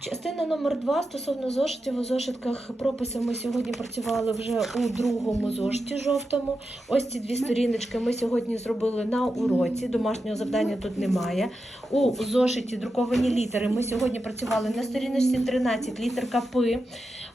Частина номер два стосовно зошитів. У зошитках прописи ми сьогодні працювали вже у другому зошиті жовтому. Ось ці дві сторіночки ми сьогодні зробили на уроці. Домашнього завдання тут немає. У зошиті друковані літери. Ми сьогодні працювали на сторіночці 13, літерка П.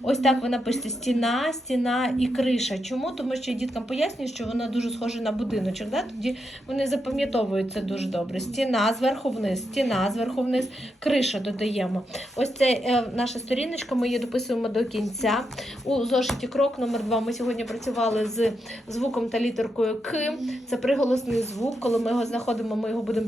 Ось так вона пишеться стіна, стіна і криша. Чому? Тому що я діткам пояснюю, що вона дуже схожа на будиночок. Да? Тоді вони запам'ятовують це дуже добре. Стіна зверху вниз, стіна зверху вниз, криша додаємо. Ось це е, наша сторіночка, ми її дописуємо до кінця. У зошиті крок номер 2 ми сьогодні працювали з звуком та літеркою К. Це приголосний звук. Коли ми його знаходимо, ми його будемо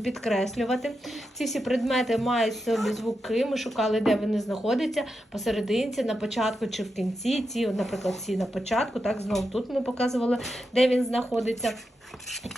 підкреслювати. Ці всі предмети мають собі звук К. Ми шукали, де вони знаходяться, посерединці, на початку чи в кінці. Ці, наприклад, ці на початку. Так, знову тут ми показували, де він знаходиться.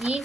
І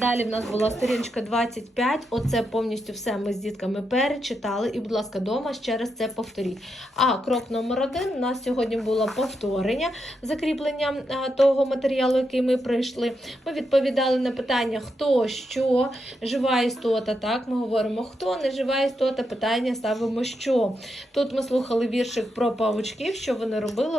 далі в нас була сторіночка 25. Оце повністю все ми з дітками перечитали. І, будь ласка, дома ще раз це повторіть. А крок номер один у нас сьогодні було повторення закріплення того матеріалу, який ми пройшли. Ми відповідали на питання, хто, що, жива істота. Так, ми говоримо, хто не жива істота, питання ставимо що. Тут ми слухали віршик про павучків, що вони робили.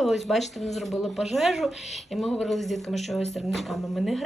Ось бачите, вони зробили пожежу. І ми говорили з дітками, що ось терничками ми не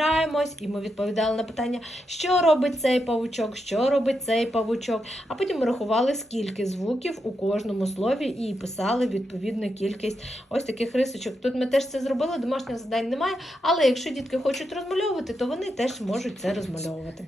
граємось, і ми відповідали на питання, що робить цей павучок, що робить цей павучок. А потім ми рахували, скільки звуків у кожному слові і писали відповідну кількість ось таких рисочок. Тут ми теж це зробили, домашніх завдань немає. Але якщо дітки хочуть розмальовувати, то вони теж можуть це розмальовувати.